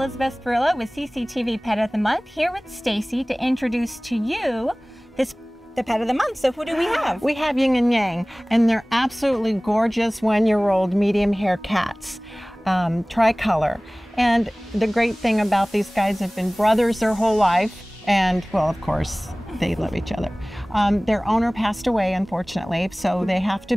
Elizabeth Spirillo with CCTV Pet of the Month here with Stacy to introduce to you this the pet of the month. So who do we have? We have Yin and Yang, and they're absolutely gorgeous one-year-old medium hair cats, um, tricolor. And the great thing about these guys have been brothers their whole life, and well, of course, they love each other. Um, their owner passed away, unfortunately, so they have to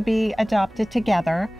be adopted together.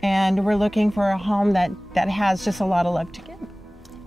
And we're looking for a home that that has just a lot of love to give.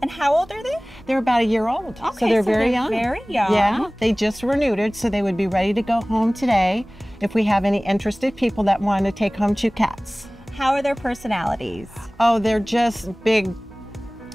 And how old are they? They're about a year old, Okay, so they're so very they're young. very young. Yeah, they just were neutered, so they would be ready to go home today if we have any interested people that want to take home two cats. How are their personalities? Oh, they're just big,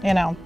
you know,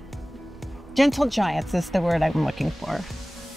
gentle giants is the word I'm looking for.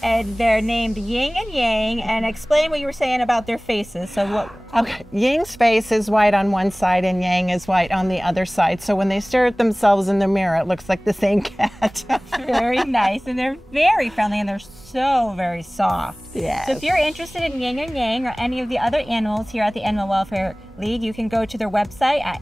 And they're named Yin and Yang. And explain what you were saying about their faces. So what? Okay, Yin's face is white on one side and Yang is white on the other side. So when they stare at themselves in the mirror, it looks like the same cat. Very nice, and they're very friendly, and they're so very soft. Yes. So if you're interested in Yin and Yang or any of the other animals here at the Animal Welfare League, you can go to their website at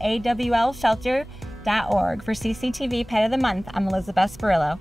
awlshelter.org for CCTV Pet of the Month. I'm Elizabeth Spirillo.